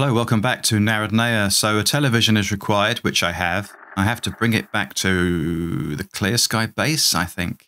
Hello, welcome back to Narodnaya. So a television is required, which I have. I have to bring it back to the Clear Sky base, I think.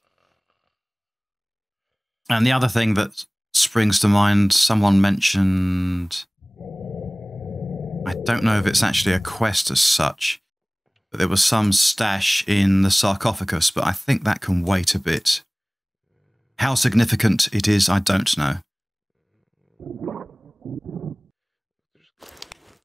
And the other thing that springs to mind, someone mentioned... I don't know if it's actually a quest as such, but there was some stash in the sarcophagus, but I think that can wait a bit. How significant it is, I don't know.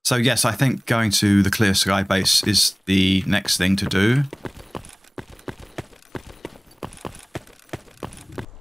So yes, I think going to the Clear Sky base is the next thing to do.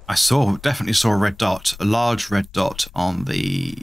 I saw, definitely saw a red dot, a large red dot on the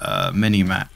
uh, mini-map.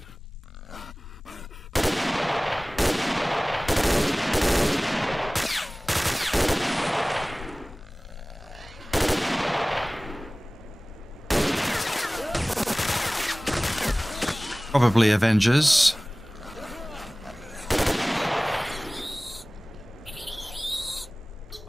Probably Avengers.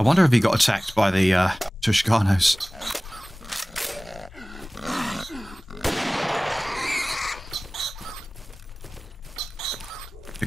Wonder if he got attacked by the uh, Tushkanos.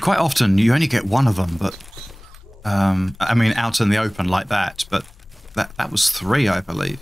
Quite often, you only get one of them, but... Um, I mean, out in the open like that, but that, that was three, I believe.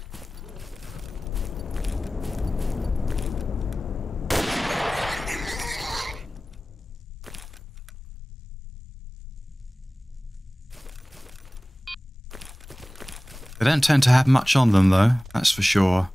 They don't tend to have much on them, though, that's for sure.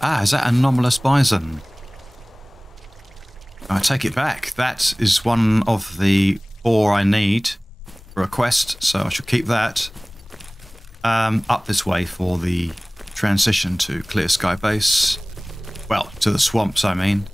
Ah, is that anomalous bison? I take it back. That is one of the four I need for a quest, so I should keep that. Um, up this way for the transition to Clear Sky Base. Well, to the swamps, I mean.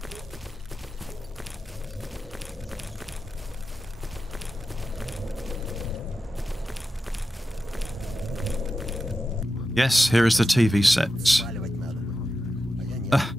Yes, here is the TV set. Uh,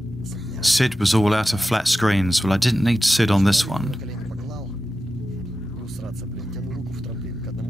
Sid was all out of flat screens. Well, I didn't need Sid on this one.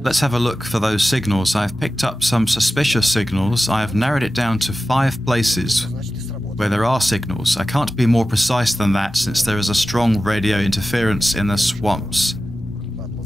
Let's have a look for those signals. I've picked up some suspicious signals. I have narrowed it down to five places where there are signals. I can't be more precise than that since there is a strong radio interference in the swamps.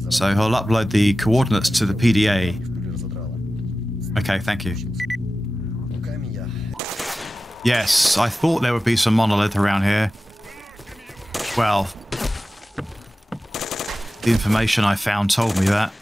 So I'll upload the coordinates to the PDA. Okay, thank you. Yes, I thought there would be some monolith around here. Well, the information I found told me that.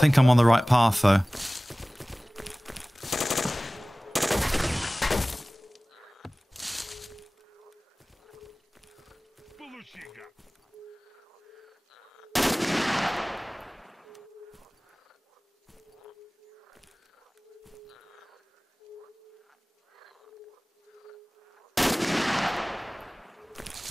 Think I'm on the right path though.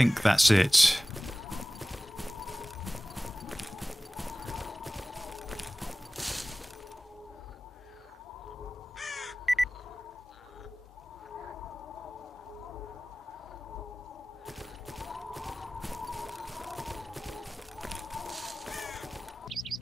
Think that's it.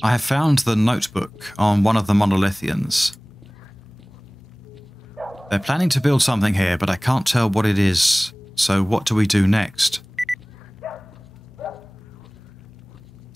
I have found the notebook on one of the monolithians. They're planning to build something here, but I can't tell what it is. So what do we do next?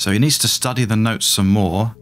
So he needs to study the notes some more.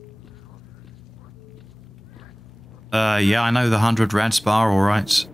Uh, yeah, I know the 100 rads bar, alright.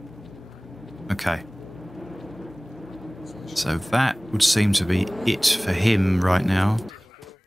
Okay. So that would seem to be it for him right now.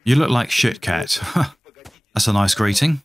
You look like shit, cat. That's a nice greeting.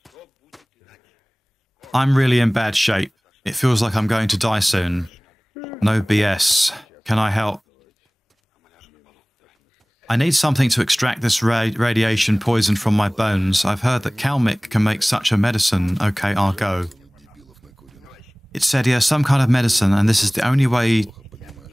I'm really in bad shape. It feels like I'm going to die soon. No BS. Can I help? I need something to extract this ra radiation poison from my bones. I've heard that Kalmyk can make such a medicine. Okay, I'll go. It said has some kind of medicine, and this is the only way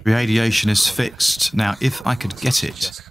radiation is fixed. Now, if I could get it...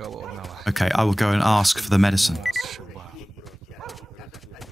Okay, I will go and ask for the medicine.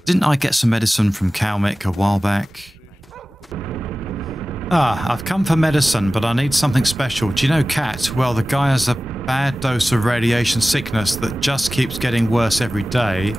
Didn't I get some medicine from Kalmyk a while back? Ah, I've come for medicine, but I need something special. Do you know Cat? Well, the guy has a bad dose of radiation sickness that just keeps getting worse every day.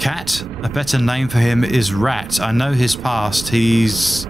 Cat? A better name for him is Rat. I know his past. He's...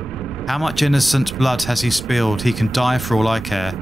How much innocent blood has he spilled? He can die for all I care.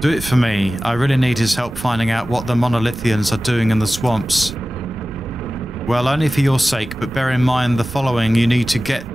Do it for me. I really need his help finding out what the Monolithians are doing in the swamps. Well, only for your sake, but bear in mind the following. You need to get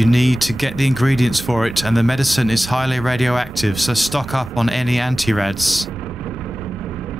you need to get the ingredients for it, and the medicine is highly radioactive, so stock up on any anti-rads.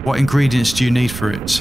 What ingredients do you need for it?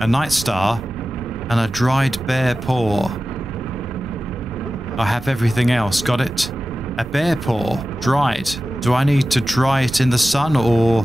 A night star and a dried bear paw. I have everything else, got it? A bear paw, dried. Do I need to dry it in the sun or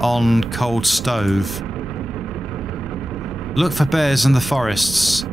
on cold stove? Look for bears in the forests.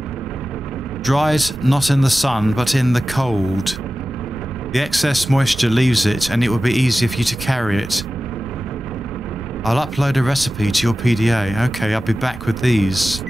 Dried not in the sun, but in the cold. The excess moisture leaves it, and it will be easier for you to carry it. I'll upload a recipe to your PDA. Okay, I'll be back with these.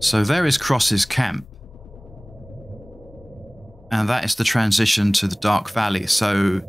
So there is Cross's camp. And that is the transition to the Dark Valley. So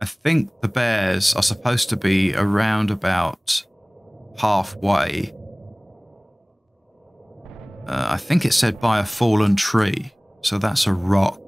I think the bears are supposed to be around about halfway. Uh, I think it said by a fallen tree, so that's a rock.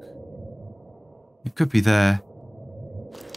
It could be there,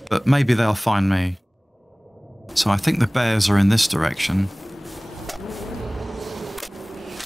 but maybe they'll find me. So I think the bears are in this direction.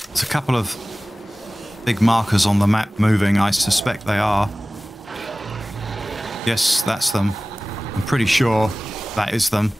There's a couple of big markers on the map moving, I suspect they are. Yes, that's them. I'm pretty sure that is them.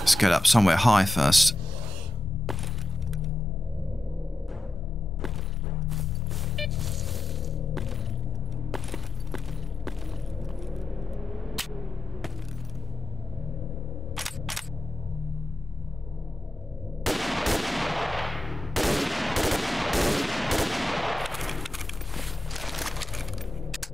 Let's get up somewhere high first.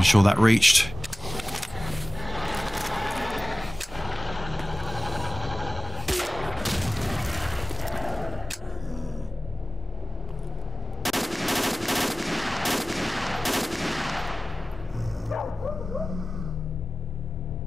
Sure that reached.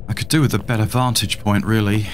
I could do with a better vantage point, really.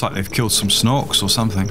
Looks like they've killed some snorks or something.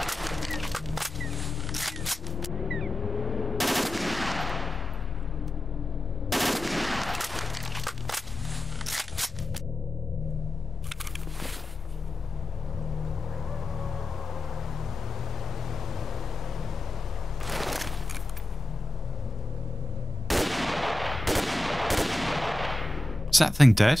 Is that thing dead?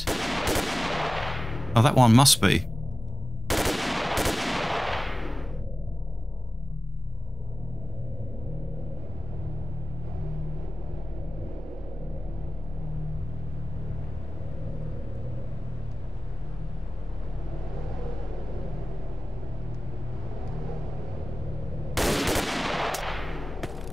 Oh, that one must be.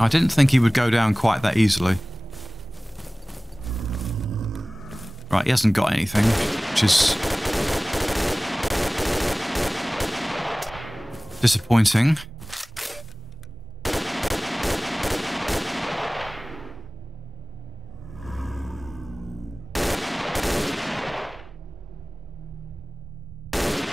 I didn't think he would go down quite that easily. Right, he hasn't got anything, which is disappointing.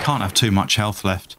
Can't have too much health left.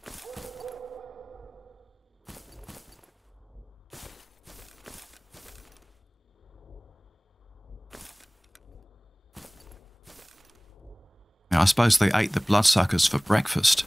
I suppose they ate the bloodsuckers for breakfast.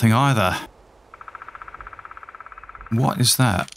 Nothing either. What is that?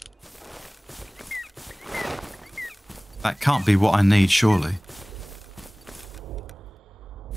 That can't be what I need, surely.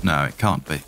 No, it can't be.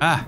Ah!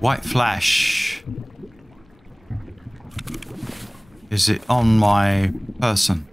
White flash. Is it on my person?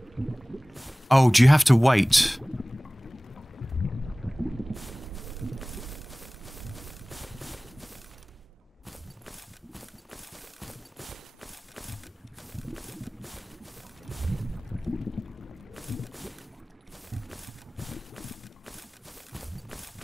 Oh, do you have to wait?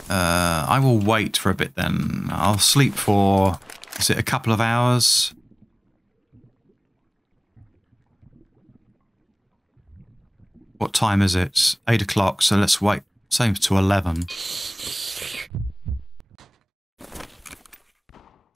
Uh, I will wait for a bit then. I'll sleep for, is it a couple of hours? What time is it? 8 o'clock, so let's wait. Same to 11.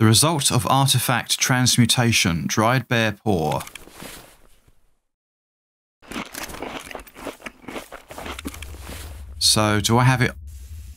The result of artifact transmutation, dried bear paw. So, do I have it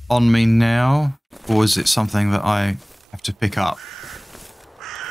on me now? Or is it something that I have to pick up?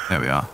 There we are.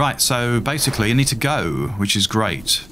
Right, so basically you need to go, which is great.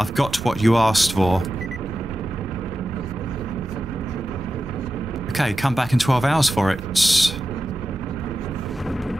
I've got what you asked for. Okay, come back in 12 hours for it.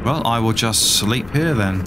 Well, I will just sleep here then.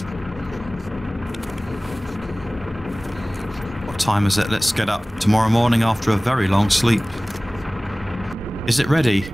What time is it? Let's get up tomorrow morning after a very long sleep. Is it ready?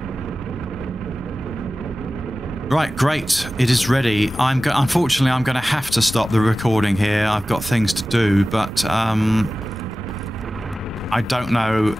Right, great. It is ready. I'm unfortunately I'm going to have to stop the recording here. I've got things to do, but um, I don't know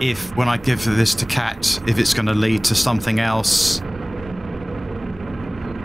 if when I give this to Cat, if it's going to lead to something else.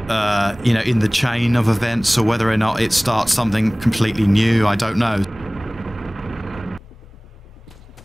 Uh, you know, in the chain of events, or whether or not it starts something completely new. I don't know.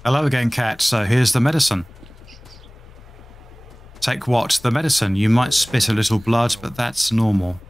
Hello again, Cat. So here's the medicine. Take what? The medicine. You might spit a little blood, but that's normal.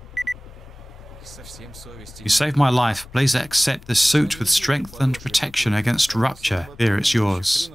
You saved my life. Please accept this suit with strength and protection against rupture. Here, it's yours.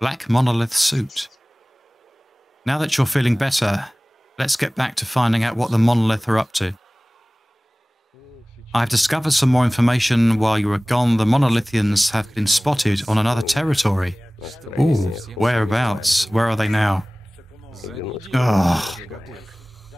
Black monolith suit. Now that you're feeling better, let's get back to finding out what the monolith are up to. I've discovered some more information while you were gone. The Monolithians have been spotted on another territory. Ooh, whereabouts? Where are they now? Ugh.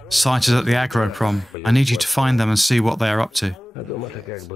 Sighted at the Agroprom. I need you to find them and see what they are up to.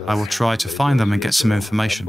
I will try to find them and get some information.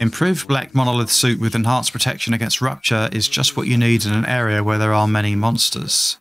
Improved black monolith suit with enhanced protection against rupture is just what you need in an area where there are many monsters.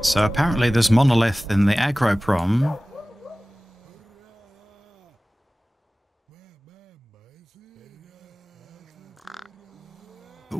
So apparently there's monolith in the Agroprom. But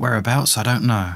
whereabouts, I don't know.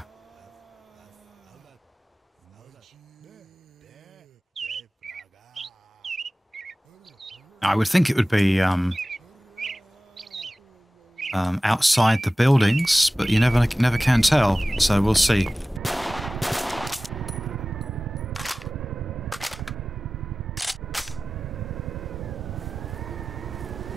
I would think it would be um, um, outside the buildings, but you never never can tell, so we'll see.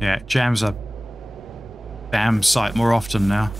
Yeah, jams a damn sight more often now.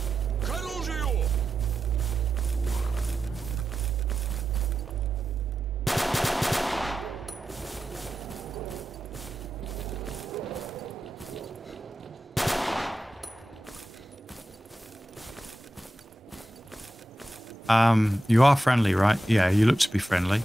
Um, you are friendly, right? Yeah, you look to be friendly.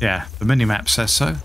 Yeah, the minimap says so.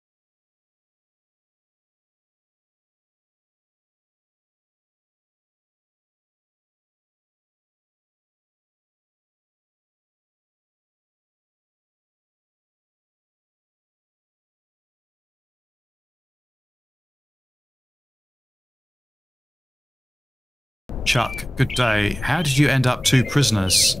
Chuck, good day. How did you end up two prisoners?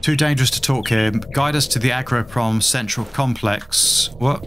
Too dangerous to talk here. Guide us to the Agroprom Central Complex. What?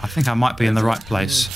I think I might be in the right place.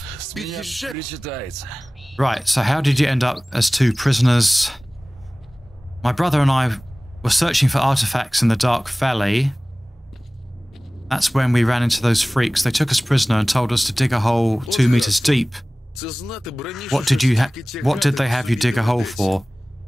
Right, so how did you end up as two prisoners? My brother and I were searching for artifacts in the Dark Valley that's when we ran into those freaks. They took us prisoner and told us to dig a hole two meters deep. What did you What did they have you dig a hole for?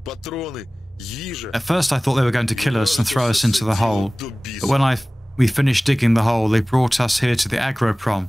At first I thought they were going to kill us and throw us into the hole, but when I we finished digging the hole, they brought us here to the agroprom.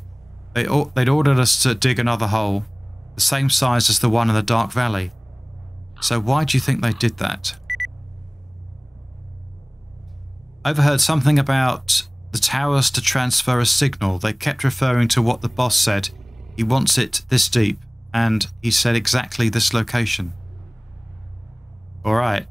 They, they'd ordered us to dig another hole, the same size as the one in the Dark Valley. So why do you think they did that? I overheard something about the towers to transfer a signal. They kept referring to what the boss said. He wants it this deep, and he said exactly this location. Alright.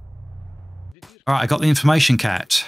Alright, I got the information cat.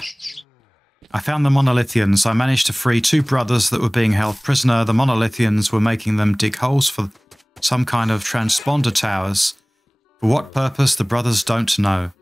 I found the Monolithians. I managed to free two brothers that were being held prisoner. The Monolithians were making them dig holes for some kind of transponder towers. For what purpose, the brothers don't know.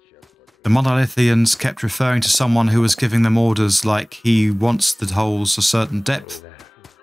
The Monolithians kept referring to someone who was giving them orders like he wants the holes a certain depth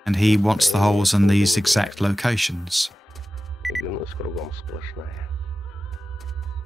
and he wants the holes in these exact locations.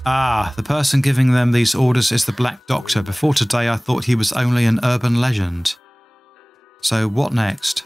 Ah, the person giving them these orders is the Black Doctor. Before today I thought he was only an urban legend. So what next?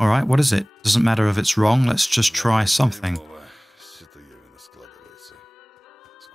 Alright, what is it? Doesn't matter if it's wrong, let's just try something.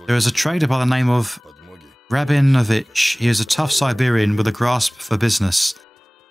There is a trader by the name of Rabinovich. He is a tough Siberian with a grasp for business.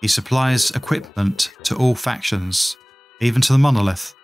He supplies equipment to all factions, even to the monolith.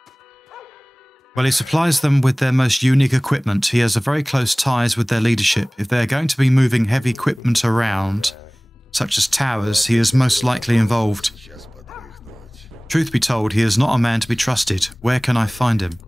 Well, he supplies them with their most unique equipment. He has a very close ties with their leadership. If they are going to be moving heavy equipment around, such as towers, he is most likely involved. Truth be told, he is not a man to be trusted. Where can I find him?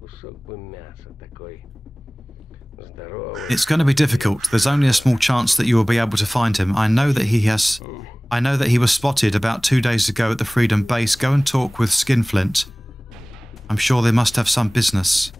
It's going to be difficult. There's only a small chance that you will be able to find him. I know that he has... I know that he was spotted about two days ago at the Freedom Base. Go and talk with Skinflint. I'm sure they must have some business.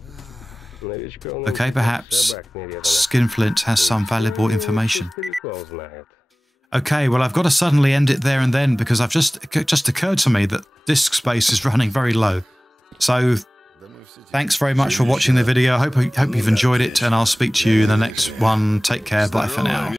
Okay, perhaps Skinflint has some valuable information. Okay, well I've got to suddenly end it there and then because I've just just occurred to me that disk space is running very low. So thanks very much for watching the video. I hope, hope you've enjoyed it and I'll speak to you in the next one. Take care. Bye for now.